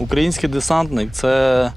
Український десантник це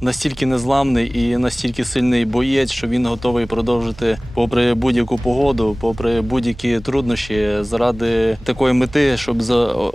настільки незламний і настільки сильний боєць, що він готовий продовжити попри будь-яку погоду, попри будь-які труднощі, заради такої мети, щоб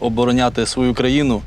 обороняти свою країну.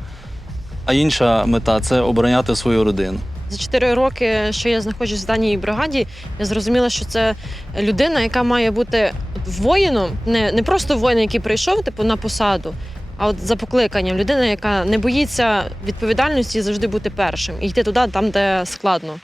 А інша мета це обороняти свою родину. За чотири роки, що я знаходжусь в даній бригаді, я зрозуміла, що це людина, яка має бути воїном, не, не просто воїн, який прийшов типу, на посаду, а от за покликанням. Людина, яка не боїться відповідальності завжди бути першим і йти туди, там, де складно.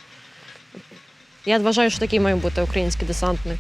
Я вважаю, що такий має бути український десантник.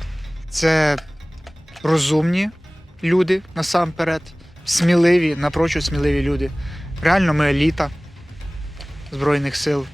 Це розумні люди насамперед, сміливі, напрочуд сміливі люди. Реально, ми еліта Збройних сил.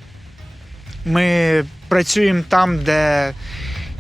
Ми працюємо там, де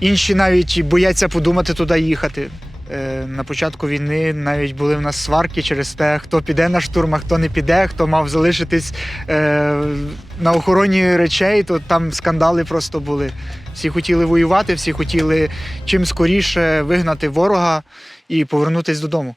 інші навіть бояться подумати туди їхати. Е, На початку війни навіть були в нас сварки через те, хто піде на штурм, а хто не піде, хто мав залишитись е, на охороні речей, то там скандали просто були. Всі хотіли воювати, всі хотіли чим скоріше вигнати ворога і повернутися додому.